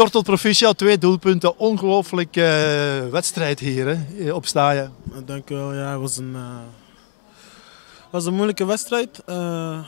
Tortel Proficiat, twee doelpunten. Ongelooflijk uh, wedstrijd hier hè, op Staaien. Dank u wel. Ja, het was een, uh, was een moeilijke wedstrijd. Uh,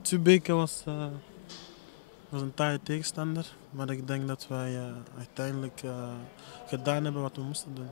Tubeke was, was een taaie tegenstander. Maar ik denk dat wij uiteindelijk gedaan hebben wat we moesten doen.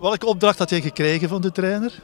Welke opdracht had je gekregen van de trainer?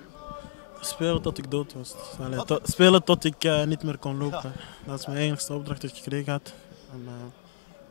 Spelen tot ik dood was. Allee, to, spelen tot ik niet meer kon lopen. Ja. Dat is mijn enigste opdracht die ik gekregen had. En.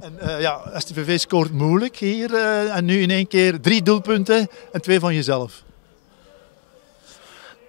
En uh, ja, STVV scoort moeilijk hier. en nu in één keer drie doelpunten en twee van jezelf.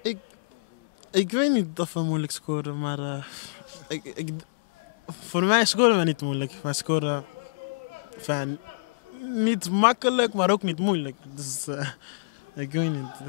Ik, ik weet niet of we moeilijk scoren, maar ik, ik, voor mij scoren we niet moeilijk. Wij scoren enfin, niet makkelijk, maar ook niet moeilijk. Dus ik weet niet.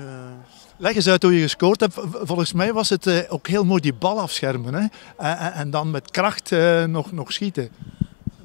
Leg eens uit hoe je gescoord hebt. Volgens mij was het ook heel mooi die bal afschermen. Hè? En, en dan met kracht nog, nog schieten.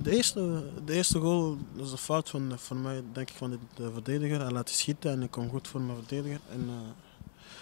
De eerste, de eerste goal was een fout van, van mij, denk ik, van de, verdediger. Hij laat schieten en ik kom goed voor mijn verdediger. En, uh,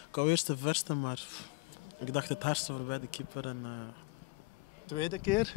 ik wou eerst de verste, maar ik dacht het hardste voorbij de keeper. En, Tweede keer?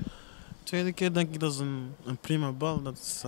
Tweede keer denk ik dat is een, een prima bal. Dat is,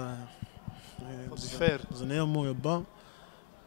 dat is fair. Dat is een heel mooie bal.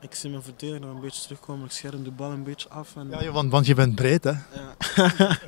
Ik zie mijn verdediger nog een beetje terugkomen. Ik scherm de bal een beetje af. En, ja, want, want je bent breed, hè? Ja.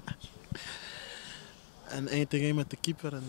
en 1 tegen 1 met de keeper. En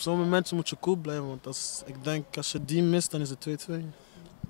op zo'n moment moet je cool blijven. Want als, ik denk, als je die mist, dan is het 2-2.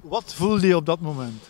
Wat voelde je op dat moment?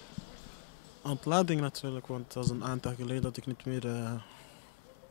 Ontlading natuurlijk. Want het was een aantal geleden dat ik niet meer uh,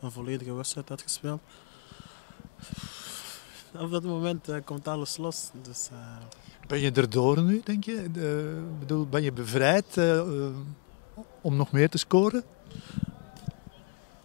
een volledige wedstrijd had gespeeld. Op dat moment uh, komt alles los. Dus, uh, ben je erdoor nu, denk je? Bedoel, ben je bevrijd om nog meer te scoren?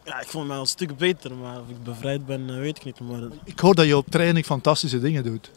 Ja, ik vond me een stuk beter, maar of ik bevrijd ben, weet ik niet. Maar... Ik hoor dat je op training fantastische dingen doet.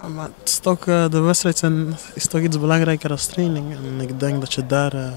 Ja, maar het is toch, de wedstrijd zijn, is toch iets belangrijker dan training. En ik denk dat je daar,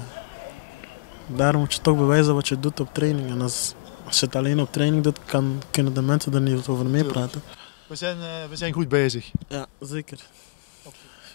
daar moet je toch bewijzen wat je doet op training. En als, als je het alleen op training doet, kan, kunnen de mensen er niet over meepraten. We zijn, we zijn goed bezig. Ja, zeker.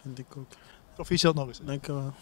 Vind ik ook. Proficiat nog eens. Dank u wel.